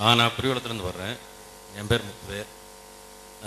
ஆ நான் புரிவலத்துலேருந்து வர்றேன். என் பேர் முத்துவேர்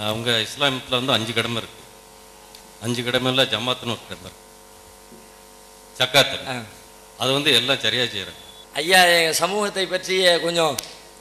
அவங்க இஸ்லாமத்தில் வந்து அஞ்சு கடமை இருக்கு. அஞ்சு கடமையில் ஜமாத்துன்னு ஒரு கடமை இருக்கு. சக்காத்து. அது வந்து எல்லாம் சரியாக செய்கிறாங்க ஐயா எங்கள் சமூகத்தை பற்றிய கொஞ்சம்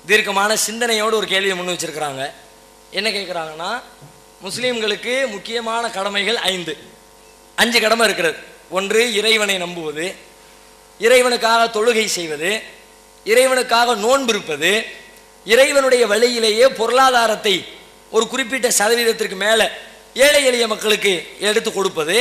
தீர்க்கமான சிந்தனையோடு ஒரு கேள்வியை முன் வச்சிருக்கிறாங்க. என்ன கேட்குறாங்கன்னா முஸ்லீம்களுக்கு முக்கியமான கடமைகள் ஐந்து. அஞ்சு கடமை இருக்கிறது. ஒன்று இறைவனை நம்புவது. இறைவனுக்காக தொழுகை செய்வது. இறைவனுக்காக நோன்பு இருப்பது. இறைவனுடைய வழியிலேயே பொருளாதாரத்தை ஒரு குறிப்பிட்ட சதவீதத்திற்கு மேலே ஏழை எளிய மக்களுக்கு எடுத்து கொடுப்பது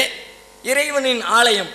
இறைவனின் ஆலயம்.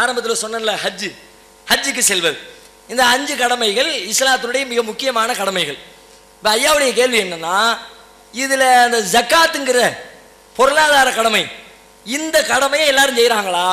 ஆரம்பத்தில் சொன்னல ஹஜ்ஜு ஹஜ்ஜுக்கு செல்வது. இந்த அஞ்சு கடமைகள் இஸ்லாத்தினுடைய மிக முக்கியமான கடமைகள். இப்போ ஐயாவுடைய கேள்வி என்னன்னா இதில் அந்த ஜக்காத்துங்கிற பொருளாதார கடமை இந்த கடமையை எல்லாரும் செய்கிறாங்களா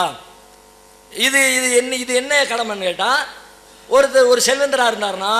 இது இது என்ன இது என்ன கடமைன்னு கேட்டால் ஒருத்தர் ஒரு செல்வந்தராக இருந்தார்னா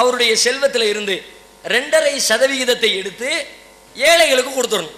அவருடைய செல்வத்தில் இருந்து ரெண்டரை சதவிகிதத்தை எடுத்து ஏழைகளுக்கு கொடுத்துடணும்.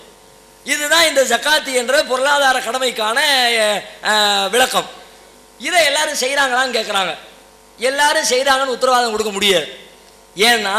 இதுதான் இந்த ஜக்காத்து என்ற பொருளாதார கடமைக்கான விளக்கம். இதை எல்லாரும் செய்கிறாங்களான்னு கேட்குறாங்க எல்லாரும் செய்கிறாங்கன்னு உத்தரவாதம் கொடுக்க முடியாது. ஏன்னா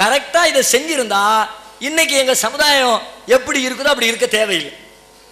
கரெக்டாக இதை செஞ்சிருந்தா இன்னைக்கு எங்கள் சமுதாயம் எப்படி இருக்குதோ அப்படி இருக்க தேவையில்லை.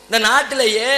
இந்த நாட்டிலேயே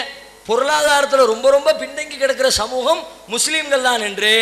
பொருளாதாரத்தில் ரொம்ப ரொம்ப பின்தங்கி கிடக்கிற சமூகம் முஸ்லீம்கள் தான் என்று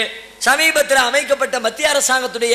சமீபத்தில் அமைக்கப்பட்ட மத்திய அரசாங்கத்துடைய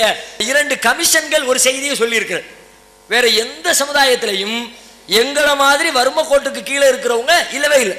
இரண்டு கமிஷன்கள் ஒரு செய்தியை சொல்லியிருக்கிறது வேற எந்த சமுதாயத்திலையும் எங்களை மாதிரி வறுமை கோட்டுக்கு கீழே இருக்கிறவங்க இல்லவே இல்லை.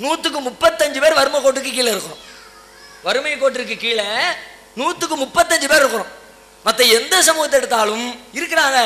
நூற்றுக்கு முப்பத்தஞ்சு பேர் வறுமை கோட்டுக்கு கீழே இருக்கிறோம். வறுமை கோட்டிற்கு கீழே நூற்றுக்கு முப்பத்தஞ்சு பேர் இருக்கிறோம். மற்ற எந்த சமூகத்தை எடுத்தாலும் இருக்கிறாங்க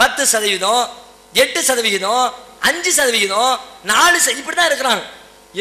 பத்து சதவீதம் எட்டு சதவிகிதம் அஞ்சு சதவிகிதம் நாலு இப்படி தான் இருக்கிறாங்க.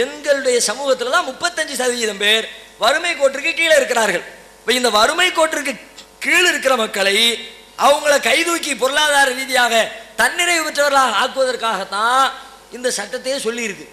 எங்களுடைய சமூகத்தில் தான் முப்பத்தஞ்சு சதவீதம் பேர் வறுமை கோட்டிற்கு கீழே இருக்கிறார்கள். இப்போ இந்த வறுமை கோட்டிற்கு கீழே இருக்கிற மக்களை அவங்கள கைதூக்கி பொருளாதார ரீதியாக தன்னிறைவு பெற்றவர்களாக ஆக்குவதற்காகத்தான் இந்த சட்டத்தையே சொல்லியிருக்கு.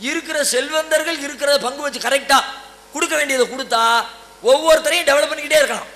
இருக்கிற செல்வந்தர்கள் இருக்கிற பங்கு வச்சு கரெக்டாக கொடுக்க வேண்டியதை கொடுத்தா ஒவ்வொருத்தரையும் டெவலப் பண்ணிக்கிட்டே இருக்கலாம்.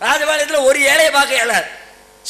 ராஜபாளையத்தில் ஒரு ஏழையை பார்க்க இயலாது.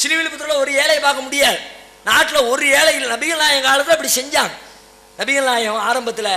ஸ்ரீவில்லிபுத்தூரில் ஒரு ஏழையை பார்க்க முடியாது. நாட்டில் ஒரு ஏழை இல்லை. நபிகள் நாயகம் காலத்தில் அப்படி செஞ்சாங்க. நபிகள் நாயகம் ஆரம்பத்தில்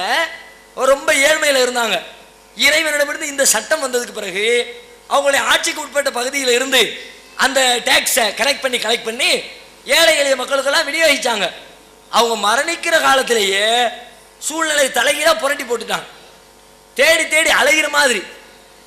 ரொம்ப ஏழ்மையில் இருந்தாங்க. இறைவனிடமிருந்து இந்த சட்டம் வந்ததுக்கு பிறகு அவங்களுடைய ஆட்சிக்கு உட்பட்ட பகுதியில் இருந்து அந்த டேக்ஸை கலெக்ட் பண்ணி கலெக்ட் பண்ணி ஏழை எளிய மக்களுக்கெல்லாம் விநியோகிச்சாங்க. அவங்க மரணிக்கிற காலத்திலேயே சூழ்நிலை தலைகீழாக புரட்டி போட்டுட்டாங்க. தேடி தேடி அலைகிற மாதிரி.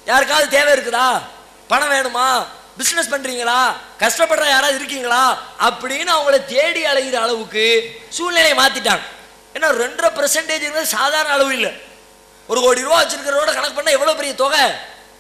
யாருக்காவது தேவை இருக்குதா? பணம் வேணுமா? பிஸ்னஸ் பண்ணுறீங்களா கஷ்டப்படுற யாராவது இருக்கீங்களா? அப்படின்னு அவங்கள தேடி அலைகிற அளவுக்கு சூழ்நிலையை மாற்றிட்டாங்க ஏன்னா ரெண்டரை பெர்சன்டேஜ் சாதாரண அளவு இல்லை. ஒரு கோடி ரூபா வச்சிருக்கிறவோட கணக்கு பண்ணால் எவ்வளோ பெரிய தொகை?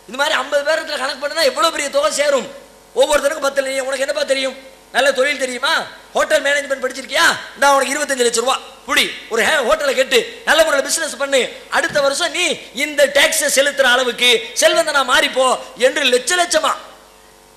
இந்த மாதிரி ஐம்பது பேரத்தில் கணக்கு பண்ணா எவ்வளோ பெரிய தொகை சேரும்? ஒவ்வொருத்தருக்கும் பத்து லட்சம் உனக்கு என்னப்பா தெரியும்? நல்ல தொழில் தெரியுமா? ஹோட்டல் மேனேஜ்மெண்ட் படிச்சிருக்கியா? நான் உனக்கு இருபத்தஞ்சு லட்சம் ரூபா. புடி ஒரு ஹே ஹோட்டலை கெட்டு. நல்ல முறையில் பிசினஸ் பண்ணு. அடுத்த வருஷம் நீ இந்த டேக்ஸை செலுத்துற அளவுக்கு செல்வந்தனா மாறிப்போ என்று லட்ச லட்சமா.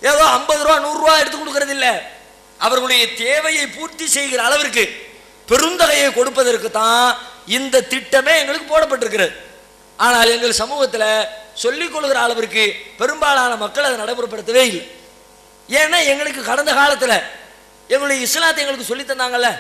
ஏதோ ஐம்பது ரூபா நூறுரூவா எடுத்து கொடுக்கறது இல்லை. அவர்களுடைய தேவையை பூர்த்தி செய்கிற அளவிற்கு பெருந்தகையை கொடுப்பதற்கு தான் இந்த திட்டமே எங்களுக்கு போடப்பட்டிருக்கிறது. ஆனால் எங்கள் சமூகத்தில் சொல்லிக் கொள்கிற அளவிற்கு பெரும்பாலான மக்கள் அதை நடைமுறைப்படுத்தவே இல்லை. ஏன்னா எங்களுக்கு கடந்த காலத்தில் எங்களுடைய இஸ்லாத்தை எங்களுக்கு சொல்லித் தந்தாங்கல்ல?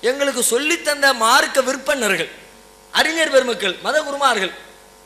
எங்களுக்கு சொல்லித் தந்த மார்க்க விற்பனர்கள் அறிஞர் பெருமக்கள் மத குருமார்கள்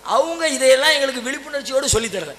அவங்க இதையெல்லாம் எங்களுக்கு விழிப்புணர்ச்சியோடு சொல்லித்தரல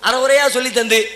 அறகுறையாக தந்து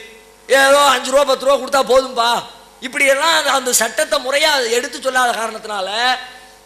ஏதோ அஞ்சு ரூபா பத்து ரூபா கொடுத்தா போதும்பா. இப்படியெல்லாம் அந்த- அந்த சட்டத்தை முறையாக எடுத்து சொல்லாத காரணத்தினால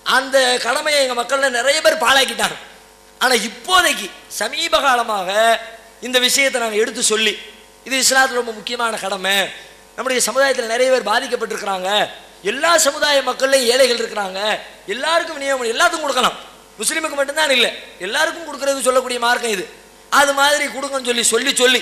அந்த கடமையை எங்கள் மக்களில் நிறைய பேர் பாழாக்கிட்டாங்க. ஆனால் இப்போதைக்கு சமீப காலமாக இந்த விஷயத்தை நாங்கள் எடுத்து சொல்லி இது இஸ்லாத்தில் ரொம்ப முக்கியமான கடமை. நம்முடைய சமுதாயத்தில் நிறைய பேர் பாதிக்கப்பட்டிருக்கிறாங்க. எல்லா சமுதாய மக்கள்லையும் ஏழைகள் இருக்கிறாங்க. எல்லாருக்கும் விநியோகம் எல்லாத்துக்கும் கொடுக்கலாம். முஸ்லீமுக்கு மட்டும்தான் இல்லை எல்லாருக்கும் கொடுக்குறது சொல்லக்கூடிய மார்க்கம் இது. அது மாதிரி கொடுங்கன்னு சொல்லி சொல்லி சொல்லி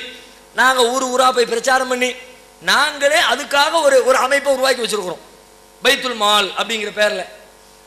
நாங்கள் ஊர் ஊராக போய் பிரச்சாரம் பண்ணி நாங்களே அதுக்காக ஒரு ஒரு அமைப்பை உருவாக்கி வச்சிருக்கிறோம். பைத்துல் மால் அப்படிங்கிற பேரில்.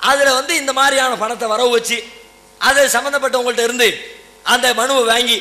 அதில் வந்து இந்த மாதிரியான பணத்தை வரவு வச்சு அது சம்மந்தப்பட்டவங்கள்ட்ட இருந்து அந்த மனுவை வாங்கி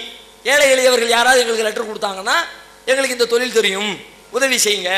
ஏழை எளியவர்கள் யாராவது எங்களுக்கு லெட்டர் கொடுத்தாங்கன்னா எங்களுக்கு இந்த தொழில் தெரியும். உதவி செய்யுங்க.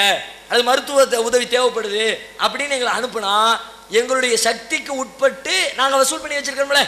அது மருத்துவ உதவி தேவைப்படுது அப்படின்னு எங்களை அனுப்புனா எங்களுடைய சக்திக்கு உட்பட்டு நாங்கள் வசூல் பண்ணி வச்சிருக்கோம்ல.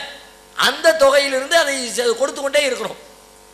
அந்த தொகையிலிருந்து அதை கொடுத்து கொண்டே இருக்கிறோம்.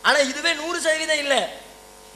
ஆனால் இதுவே நூறு சதவீதம் இல்லை.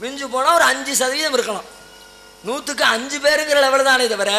மிஞ்சு போனால் ஒரு அஞ்சு சதவீதம் இருக்கலாம். நூற்றுக்கு அஞ்சு பேருங்கிற லெவல் தானே தவிர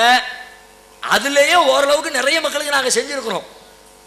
அதுலேயே ஓரளவுக்கு நிறைய மக்களுக்கு நாங்கள் செஞ்சுருக்கிறோம்.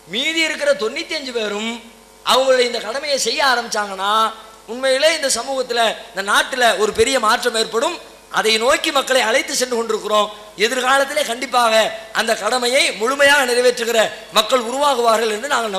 மீதி இருக்கிற தொண்ணூற்றி அஞ்சு பேரும் அவங்களுடைய இந்த கடமையை செய்ய ஆரம்பிச்சாங்கன்னா உண்மையிலே இந்த சமூகத்தில் இந்த நாட்டில் ஒரு பெரிய மாற்றம் ஏற்படும். அதை நோக்கி மக்களை அழைத்து சென்று கொண்டிருக்கிறோம். எதிர்காலத்திலே கண்டிப்பாக அந்த கடமையை முழுமையாக நிறைவேற்றுகிற மக்கள் உருவாகுவார்கள் என்று நாங்கள்